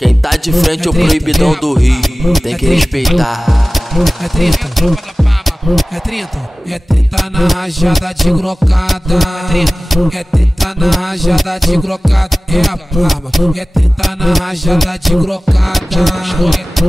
Quem tá de frente é o proibidão do Rio, tem que respeitar. É treta. É treta, é treta na rajada de grocada. É treta na rajada de grocada. É a Pama. É treta na rajada de grocada.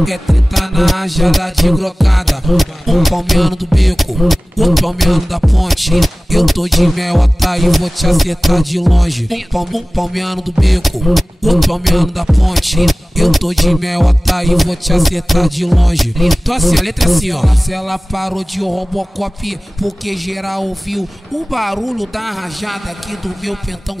É treta na rajada de grocada. Um palmeano do beco, outro palmeano da ponte. Eu tô de melota e vou te acertar de longe. Um, um palmeano do beco, outro palmeano da ponte. Eu tô de melota e vou te acertar de longe. Então assim, a letra é assim, ó. Se ela parou de Robocop, porque geral ouviu o barulho da rajada aqui do meu pentão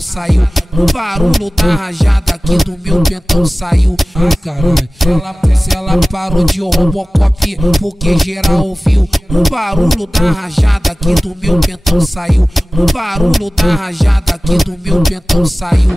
saiu. O barulho da rajada aqui do meu pentão saiu. Ah, caralho. Ela, se ela parou de Robocop, porque geral ouviu o barulho da rajada aqui do meu pentão saiu. O barulho da rajada aqui do meu pentão saiu.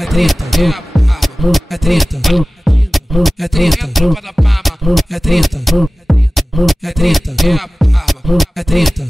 É treta, é, é treta. É tropa da Pama. É treta, é treta, é treta,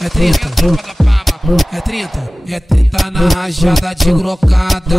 é tropa da Pama. É treta, é treta na rajada de grocada.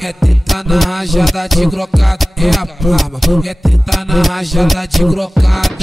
É treta na rajada de grocada. É a Pama. É treta na rajada de grocada.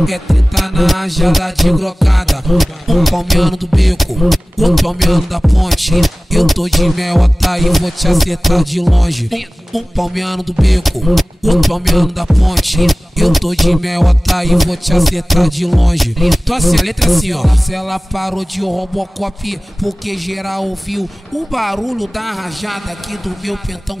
É treta na rajada de grocada. Um palmeano do beco, outro palmeano da ponte. Eu tô de melota e vou te acertar de longe. Um palmeano do beco, outro palmeano da ponte. Eu tô de melota e vou te acertar de longe. Então assim, a letra é assim, ó. Se ela parou de Robocop, porque geral ouviu o barulho da rajada aqui do meu pentão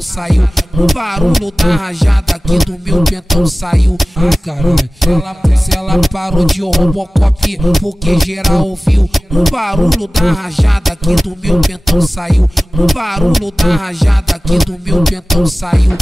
saiu. O barulho da rajada aqui do meu pentão saiu. Ah. Se ela, se ela parou de Robocop, porque geral ouviu o barulho da rajada aqui do meu pentão saiu. O barulho da rajada aqui do meu pentão saiu.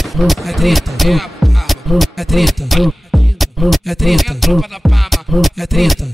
É treta, é, é treta. É treta, tropa da Pama. É treta.